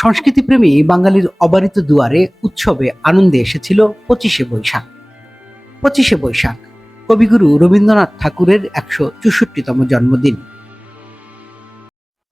সংস্কৃতিপ্রেমী বাঙালির অবারিত দুয়ারে উৎসবে আনন্দে এসেছিল পঁচিশে বৈশাখ। পঁচিশে বৈশাখ কবিগুরু রবীন্দ্রনাথ ঠাকুরের একশো চৌষট্টিতম জন্মদিন।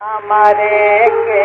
আমারে কে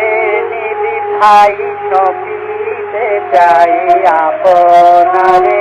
নিবি ভাই সবিতে চাই আপনারে।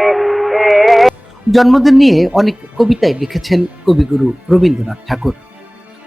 জন্মদিন নিয়ে অনেক কবিতায় লিখেছেন কবিগুরু রবীন্দ্রনাথ ঠাকুর।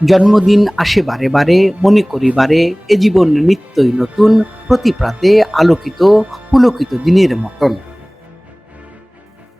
জন্মদিন আসে বারে বারে, মনে করি বারে, এ জীবন নিত্যই নতুন প্রতি প্রাতে আলোকিত, পুলকিত দিনের মতন।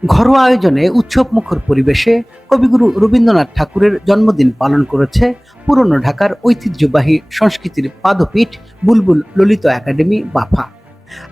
ঘরোয়া আয়োজনে উৎসব মুখর পরিবেশে কবিগুরু রবীন্দ্রনাথ ঠাকুরের জন্মদিন পালন করেছে পুরনো ঢাকার ঐতিহ্যবাহী সংস্কৃতির পাদপীঠ বুলবুল ললিত একাডেমি, বাফা।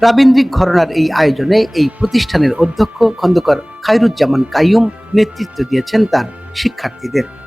রাবীন্দ্রিক ঘরনার এই আয়োজনে এই প্রতিষ্ঠানের অধ্যক্ষ খন্দকার খায়রুজ্জামান কাইয়ুম নেতৃত্ব দিয়েছেন তার শিক্ষার্থীদের।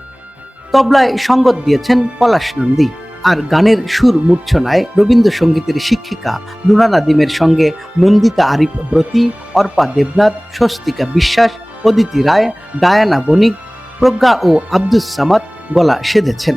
তবলায় সঙ্গত দিয়েছেন পলাশ নন্দী। আর গানের সুর মূর্ছনায় রবীন্দ্রসঙ্গীতের শিক্ষিকা লুনা নাদিমের সঙ্গে নন্দিতা আরিফ ব্রতী, অর্পা দেবনাথ, স্বস্তিকা বিশ্বাস, অদিতি রায়, ডায়ানা বণিক, প্রজ্ঞা ও আব্দুস সামাদ গলা সেধেছেন।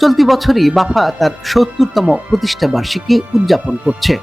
চলতি বছরই বাফা তার সত্তরতম প্রতিষ্ঠাবার্ষিকী উদযাপন করছে।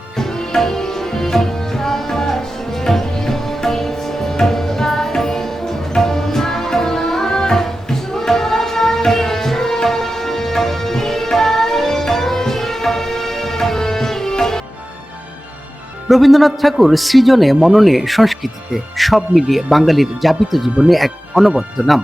রবীন্দ্রনাথ ঠাকুর সৃজনে মননে সংস্কৃতিতে সব মিলিয়ে বাঙালির যাপিত জীবনে এক অনবদ্য নাম।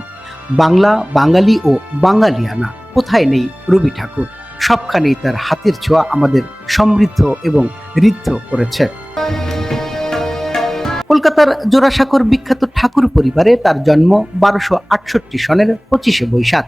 বাংলা, বাঙালি ও বাঙালিয়ানা, কোথায় নেই রবি ঠাকুর? সবখানেই তার হাতের ছোঁয়া আমাদের সমৃদ্ধ এবং ঋদ্ধ করেছে। কলকাতার জোড়াসাঁকোর বিখ্যাত ঠাকুর পরিবারে তার জন্ম বারোশো আটষট্টি সনের পঁচিশে বৈশাখ।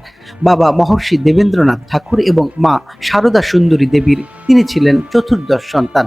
বাবা মহর্ষি দেবেন্দ্রনাথ ঠাকুর এবং মা সারদা সুন্দরী দেবীর, তিনি ছিলেন চতুর্দশ সন্তান।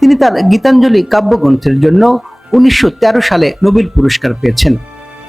তিনি তার গীতাঞ্জলি কাব্যগ্রন্থের জন্য উনিশশো তেরো সালে নোবেল পুরস্কার পেয়েছেন।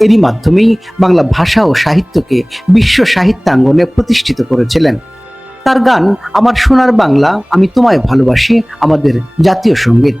এরই মাধ্যমেই বাংলা ভাষা ও সাহিত্যকে বিশ্ব সাহিত্যাঙ্গনে প্রতিষ্ঠিত করেছিলেন। তার গান, আমার সোনার বাংলা, আমি তোমায় ভালোবাসি, আমাদের জাতীয় সংগীত।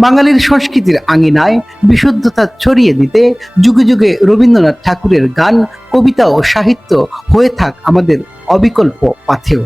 বাঙালির সংস্কৃতির আঙিনায় বিশুদ্ধতা ছড়িয়ে দিতে যুগে যুগে রবীন্দ্রনাথ ঠাকুরের গান, কবিতা ও সাহিত্য হয়ে থাক আমাদের অবিকল্প পাথেয়।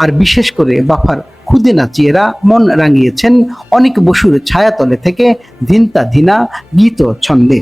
আর বিশেষ করে বাফার খুদে নাচিয়েরা মন রাঙিয়েছেন অনেক বসুর ছায়াতলে থেকে ধিনতা ধিনা গীত ছন্দে।